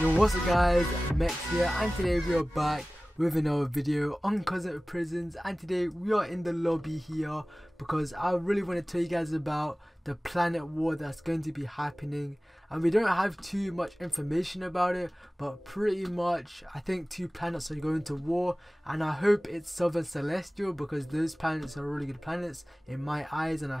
Yo, what's up guys, Mekz here and today we are back with another video on Cosmic Prisons and today we are in the lobby here because I really want to tell you guys about the planet war that's going to be happening and we don't have too much information about it but pretty much I think two planets are going to war and I hope it's Southern Celestial because those planets are really good planets in my eyes and I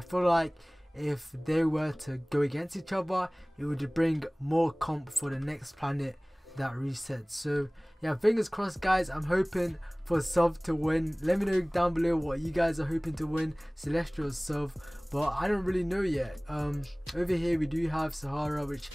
feel like if they were to go against each other, it would bring more comp for the next planet that resets. So yeah, fingers crossed guys. I'm hoping for Sub to win. Let me know down below what you guys are hoping to win. Celestial Sub, But I don't really know yet. Um over here we do have Sahara which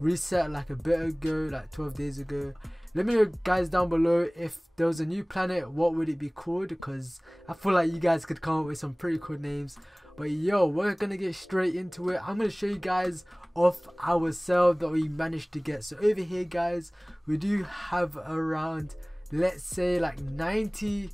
reset like a bit ago, like 12 days ago. Let me know guys down below if there was a new planet, what would it be called? Because I feel like you guys could come up with some pretty cool names. But yo, we're gonna get straight into it. I'm gonna show you guys off our that we managed to get. So over here, guys, we do have around, let's say, like 90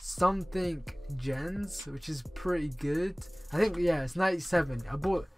something gens, which is pretty good. I think yeah, it's 97. I bought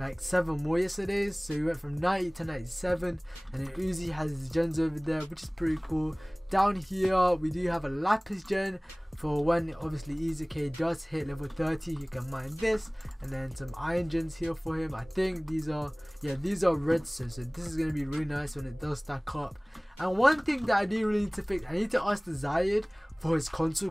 like seven more yesterday so we went from 90 to 97 and then Uzi has his gens over there which is pretty cool down here we do have a lapis gen for when obviously EZK does hit level 30 you can mine this and then some iron gens here for him. I think these are yeah these are red so, this is gonna be really nice when it does stack up. And one thing that I do really need to fix I need to ask the Zayed for his console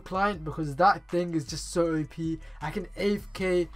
client because that thing is just so OP I can AFK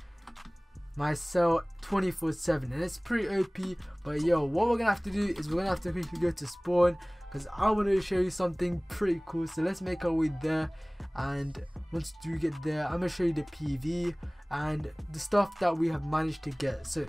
my cell 24 7 and it's pretty OP but yo what we're gonna have to do is we're gonna have to quickly go to spawn because I want to show you something pretty cool so let's make our way there. And once you get there I'm gonna show you the PV and the stuff that we have managed to get. So you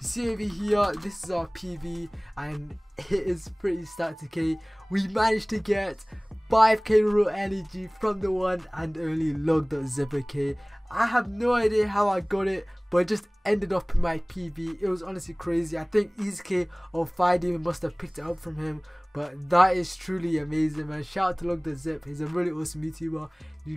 see over here this is our PV and it is pretty static we managed to get 5k raw energy from the one and only log.zipperk I have no idea how I got it but it just ended up in my PV. It was honestly crazy. I think EZK or Fidemon must have picked it up from him. But that is truly amazing, man. Shout out to Log the Zip. He's a really awesome YouTuber. You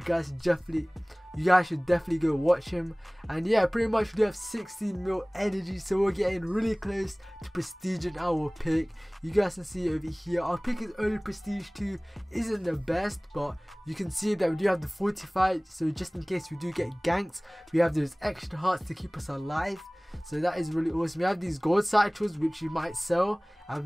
guys definitely, you guys should definitely go watch him. And yeah, pretty much we have 16 mil energy, so we're getting really close to prestige in our pick. You guys can see over here, our pick is only prestige 2. Isn't the best, but you can see that we do have the 45. So just in case we do get ganked, we have those extra hearts to keep us alive. So that is really awesome. We have these gold satchels which you might sell. I have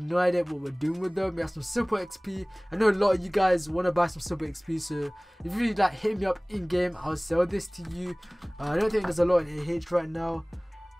no idea what we're doing with them. We have some super XP. I know a lot of you guys want to buy some super XP. So if you like hit me up in game, I'll sell this to you. Uh, I don't think there's a lot in AH right now.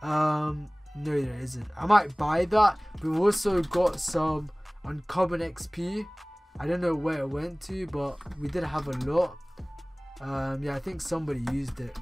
Um, no, there isn't. I might buy that. We've also got some uncommon XP. I don't know where it went to, but we did have a lot. Um, yeah, I think somebody used it.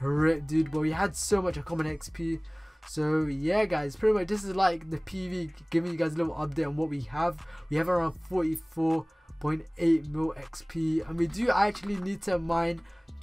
Rip, dude. But we had so much common XP. So yeah guys, pretty much this is like the PV giving you guys a little update on what we have. We have around 44.8 mil XP and we do actually need to mine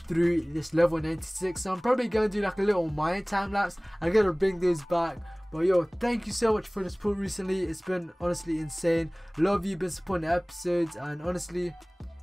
through this level 96 so I'm probably to do like a little mine time lapse I'm to bring those back but yo thank you so much for the support recently it's been honestly insane love you been supporting the episodes and honestly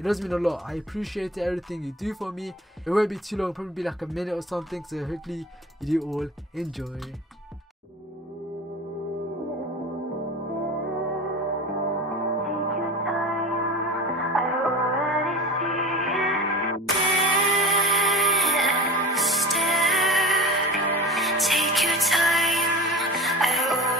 it does mean a lot. I appreciate everything you do for me. It won't be too long. Probably be like a minute or something. So hopefully you do all enjoy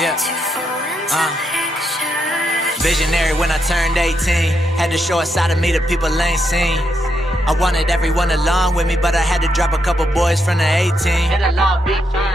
Yeah. Uh. Visionary when I turned 18. Had to show a side of me that people ain't seen. I wanted everyone along with me, but I had to drop a couple boys from the 18.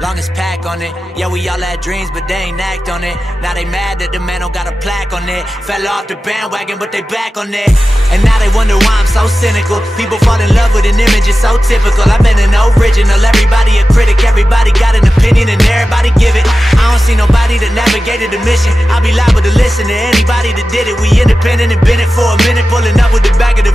Longest pack on it. Yeah, we all had dreams, but they ain't act on it. Now they mad that the man don't got a plaque on it. Fell off the bandwagon, but they back on it. And now they wonder why I'm so cynical. People fall in love with an image, it's so typical. I've been an original, everybody a critic, everybody got an opinion, and everybody give it. I don't see nobody that navigated the mission. I'll be liable to listen to anybody that did it. We independent and been it for a minute, pulling up with the back of the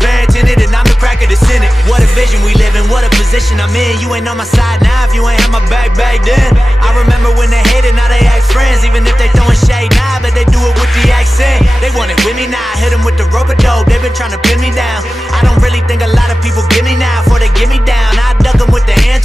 van tinted, and I'm the crack of the cynic. What a vision we live in, what a position I'm in. You ain't on my side now if you ain't have my back, back back then. I remember when they hated, now they act friends. Even if they throwing shade now, but they do it with the accent. They want it with me now, I hit them with the rope dope. They been trying to pin me down. I don't really think a lot of people me now, before they me down.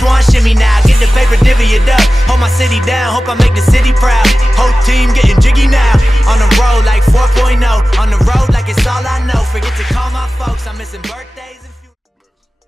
Swan shimmy now, get the paper, divvy it up. Hold my city down, hope I make the city proud. Whole team getting jiggy now. On the road like 4.0. On the road like it's all I know. Forget to call my folks, I'm missing birthdays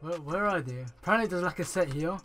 where, where are they? Apparently there's like a set here.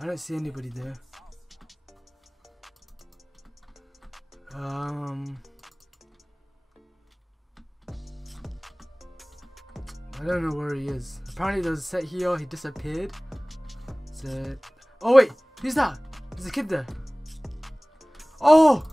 I don't see anybody there. Um, I don't know where he is. Apparently there's a set here. He disappeared. So, oh wait, who's that? There's a kid there. Oh,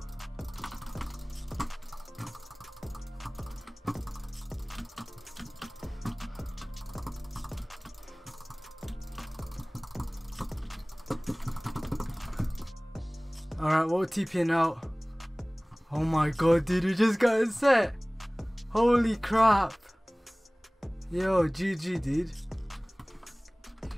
Alright, we'll TPing out. Oh my god, dude, we just got a set. Holy crap. Yo, GG, dude.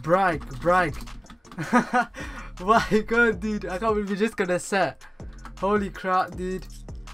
Brag, brag. my god, dude, I can't believe we just got a set. Holy crap, dude.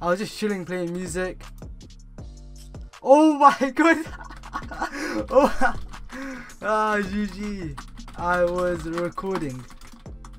I was just chilling playing music. Oh my god. oh, ah, GG. I was recording.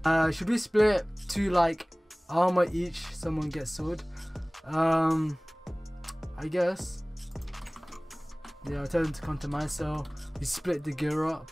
Uh, should we split to like armor each? Someone gets sword. Um, I guess. Yeah, I tell them to come to my cell. We split the gear up.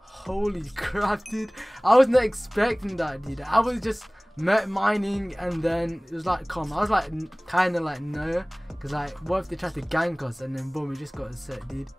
Holy crap, dude! I was not expecting that, dude. I was just met mining and then it was like, come. I was like, kind of like no, because like, what if they tried to gank us and then boom, we just got a set, dude.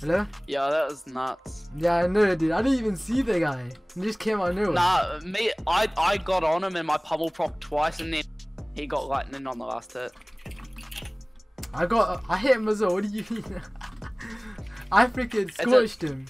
Hello? Yeah, that was nuts. Yeah, I know, dude. I didn't even see the guy. He just came out new. Nah, me, I, I got on him and my pummel proc twice, and then he got lightning on the last hit. I got, I hit him as well. What do you mean? I freaking scorched him.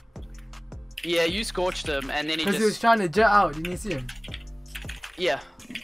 Yeah, you scorched him, and then he just. Because he was trying to jet out. Didn't you see him? Yeah,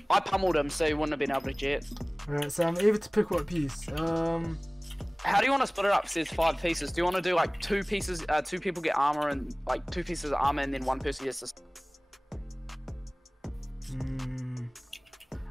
I pummeled him, so he wouldn't have been able to jet. Alright, so I'm able to pick what piece. Um. How do you want to split it up? Says five pieces. Do you want to do like two pieces? Uh, two people get armor and like two pieces of armor, and then one person gets this.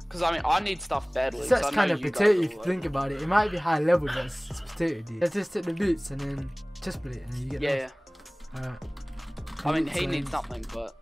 Because I mean, I need stuff badly. That's so kind of potato if you think about it. It might be high level, but it's potato, dude. Let's just take the boots and then just split it, and then you get. Yeah, yeah. Alright. I mean, he needs something, but.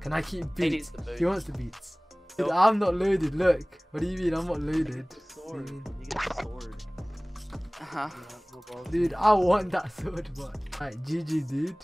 Can I keep boots? He needs the boots. He wants the boots. Dude, I'm not loaded. Look. What do you mean? I'm not loaded. Uh-huh. Dude, I want that sword, but Alright, GG, dude.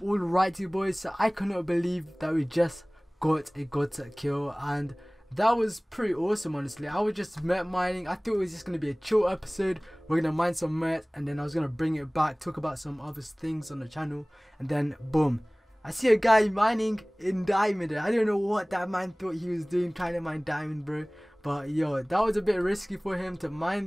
Alrighty, boys. So I cannot believe that we just got a Godset kill, and that was pretty awesome honestly i was just met mining i thought it was just to be a chill episode we're to mine some met and then i was to bring it back talk about some other things on the channel and then boom i see a guy mining in diamond i don't know what that man thought he was doing trying to mine diamond bro but yo, that was a bit risky for him to mine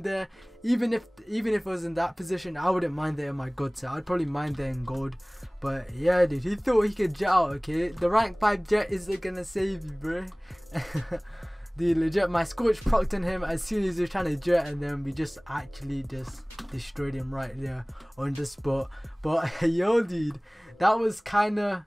there. Even if even if I was in that position, I wouldn't mind there in my god set. I'd probably mine there in gold. But yeah, dude, he thought he could jet out, okay? The rank 5 jet isn't gonna save you, bro. the legit, my scorch procced on him as soon as he was trying to jet, and then we just actually just destroyed him right there on the spot. But yo, dude, that was kinda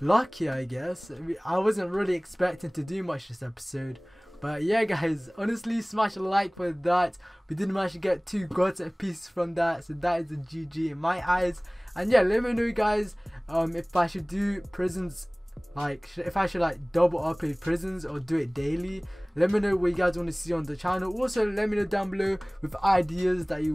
lucky, I guess. I wasn't really expecting to do much this episode. But yeah guys, honestly smash a like for that. We did manage to get two gods a piece from that. So that is a GG in my eyes. And yeah, let me know guys um, if I should do prisons like if I should like double upload prisons or do it daily let me know what you guys want to see on the channel also let me know down below with ideas that you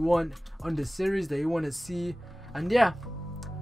want on the series that you want to see and yeah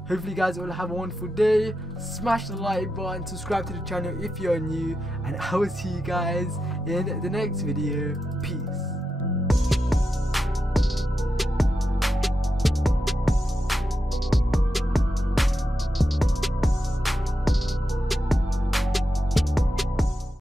Hopefully you guys all have a wonderful day. Smash the like button, subscribe to the channel if you're new. And I will see you guys in the next video. Peace.